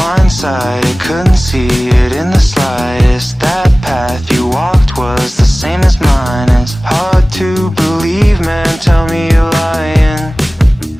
blindsided, couldn't see it in the slightest. That path you walked was the same as mine. It's hard to believe, man. Tell me you're lying.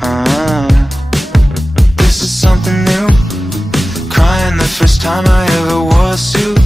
Uh, this is something new. Crying the first time I ever a suit.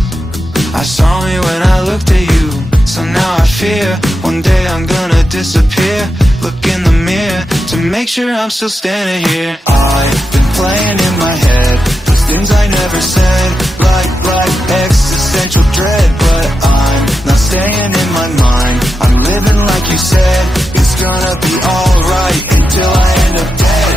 I saw me when I looked at you. So now I fear one day I'm gonna disappear. Look in the mirror to make sure I'm still standing here. I've been playing in my head things I never said, like like existential dread. But I'm not staying in my mind. I'm living like you said. It's gonna be alright until I end up dead.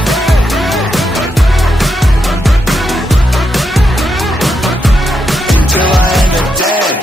Until I end up dead.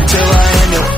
Until I end up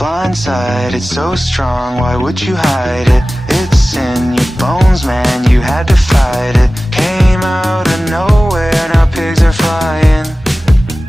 blindsided, so strong. Why would you hide it? It's in your bones, man. You had to fight it. Came out of nowhere, now pigs are flying.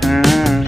Mm.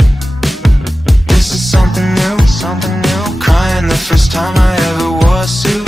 This is something new, something new. Crying the first time I ever. Wore a suit.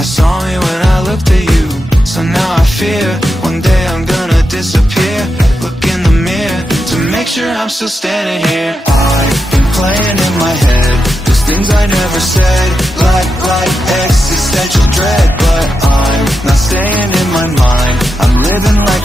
I saw me when I looked at you. So now I fear one day I'm gonna disappear. Look in the mirror to make sure I'm still standing here.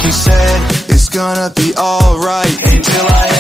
You said. It's gonna be alright until I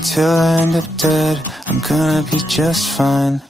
Until I end up dead, I'm gonna be just fine.